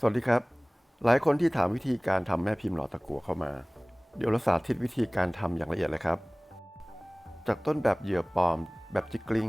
สวัสดีครับ หลายคนที่ถามวิธีการทำแม่พิมพ์หล่อตะกั่วเข้ามา เดี๋ยวเราสาธิตวิธีการทำอย่างละเอียดเลยครับ จากต้นแบบเหยื่อปลอม แบบจิกกลิ้ง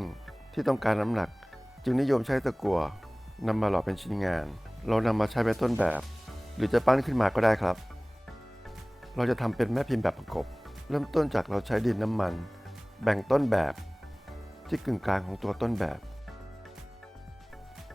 ที่ต้องการน้ำหนัก จึงนิยมใช้ตะกั่วนำมาหล่อเป็นชิ้นงาน เรานำมาใช้เป็นต้นแบบ หรือจะปั้นขึ้นมาก็ได้ครับ เราจะทำเป็นแม่พิมพ์แบบประกบ เริ่มต้นจากเราใช้ดินน้ำมัน แบ่งต้นแบบ ที่กึ่งกลางของตัวต้นแบบ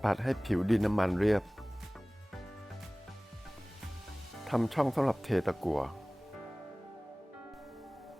ปาดให้ผิวดินน้ำมันเรียบำช่องสำหรับเทตะกัว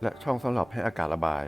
และช่องสำหรับให้อากาศระบาย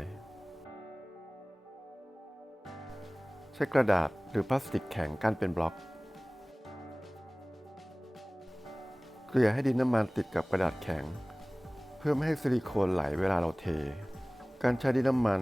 ใช้กระดาษหรือพลาสติกแข็งกั้นเป็นบล็อก เกลี่ยให้ดินน้ำมันติดกับกระดาษแข็ง เพื่อไม่ให้ซิลิโคนไหลเวลาเราเท การใช้ดินน้ำมัน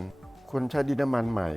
ควรใช้ดินน้ำมันใหม่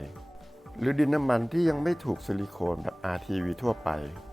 หรือดินน้ำมันที่ยังไม่ถูกซิลิโคนแบบ RTV ทั่วไป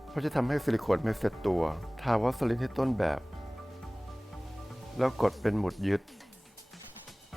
เพราะจะทำให้ซิลิโคนไม่เซ็ตตัว ทาวัสลินให้ต้นแบบ แล้วกดเป็นหมุดยึด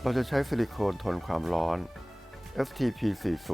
เราจะใช้ซิลิโคนทนความร้อน STP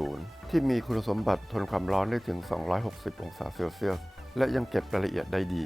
40ที่มีคุณสมบัติทนความร้อนได้ถึง 260 องศาเซลเซียส และยังเก็บรายละเอียดได้ดี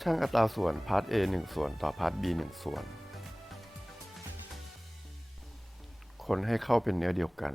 ช่างอัตราส่วนพาร์ท A 1 ส่วนต่อพาร์ท B 1 ส่วน คนให้เข้าเป็นเนื้อเดียวกัน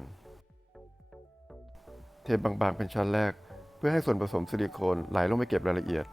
เทบางๆเป็นชั้นแรก เพื่อให้ส่วนผสมซิลิโคนไหลลงไปเก็บรายละเอียด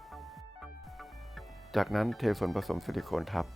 จากนั้นเทส่วนผสมซิลิโคนทับ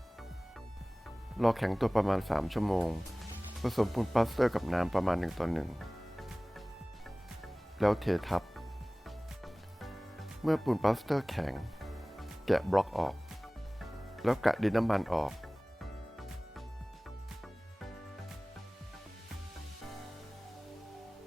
รอแข็งตัวประมาณ 3 ชั่วโมง ผสมปูนปลาสเตอร์กับน้ำประมาณ1ต่อ1แล้วเททับ เมื่อปูนปลาสเตอร์แข็ง แกะบล็อกออก แล้วกะดินน้ำมันออก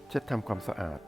เช็ดทำความสะอาด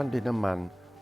ปั้นดินน้ำมัน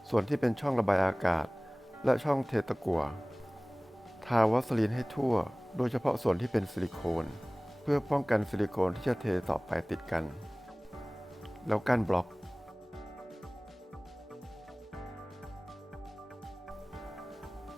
ส่วนที่เป็นช่องระบายอากาศ และช่องเทตะกัว ทาวัสลีนให้ทั่ว โดยเฉพาะส่วนที่เป็นซิลิโคน เพื่อป้องกันซิลิโคนที่จะเทต่อไปติดกัน แล้วกั้นบล็อก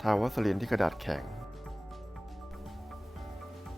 ทาวัสลีนที่กระดาษแข็ง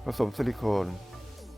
ผสมซิลิโคน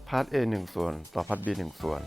พาร์ท A 1 ส่วนต่อพาร์ท B 1 ส่วน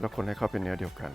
แล้วคนให้เข้าเป็นเนื้อเดียวกัน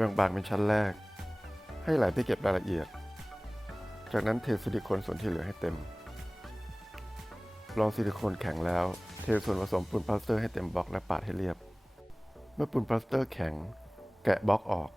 บางๆเป็นชั้นแรก ให้ไหลไปเก็บรายละเอียด จากนั้นเทซิลิโคนส่วนที่เหลือให้เต็มรองซิลิโคนแข็งแล้ว เทส่วนผสมปูนพลาสเตอร์ให้เต็มบล็อกและปาดให้เรียบ เมื่อปูนพลาสเตอร์แข็ง แกะบล็อกออก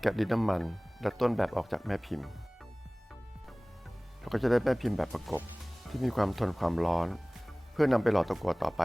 แกะดินน้ำมันและต้นแบบออกจากแม่พิมพ์ เราก็จะได้แม่พิมพ์แบบประกบที่มีความทนความร้อน เพื่อนำไปหล่อตะกั่วต่อไป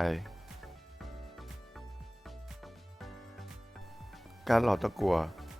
การหล่อตะกั่ว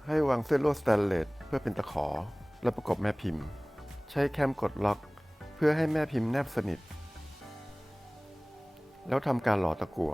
ให้วางเส้นลวดสแตนเลสเพื่อเป็นตะขอ และประกบแม่พิมพ์ ใช้แคมกดล็อกเพื่อให้แม่พิมพ์แนบสนิท แล้วทำการหล่อตะกั่ว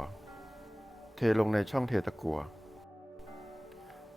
เทลงในช่องเทตะกั่ว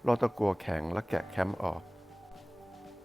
รอตะกั่วแข็งและแกะแคมออก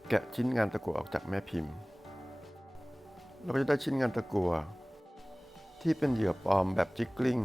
แกะชิ้นงานตะกั่วออกจากแม่พิมพ์ เราก็จะได้ชิ้นงานตะกั่วที่เป็นเหยื่อปลอมแบบจิกกลิ้ง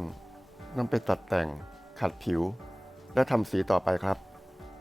นำไปตัดแต่งขัดผิว และทำสีต่อไปครับ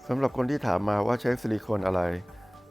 สำหรับคนที่ถามมาว่าใช้ซิลิโคนอะไร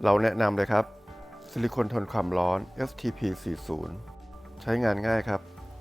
เราแนะนำเลยครับ ซิลิโคนทนความร้อน STP 40ใช้งานง่ายครับ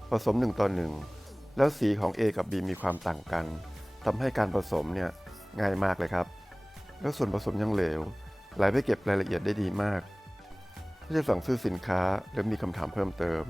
ผสม 1ต่อ1 แล้วสีของ A กับ B มีความต่างกันทำให้การผสมเนี่ยง่ายมากเลยครับ แล้วส่วนผสมยังเหลวไหลไปเก็บรายละเอียดได้ดีมาก ถ้าจะสั่งซื้อสินค้าหรือมีคำถามเพิ่มเติม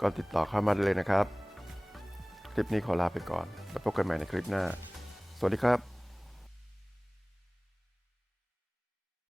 ก็ติดต่อเข้ามาได้เลยนะครับ คลิปนี้ขอลาไปก่อน แล้วพบกันใหม่ในคลิปหน้า สวัสดีครับ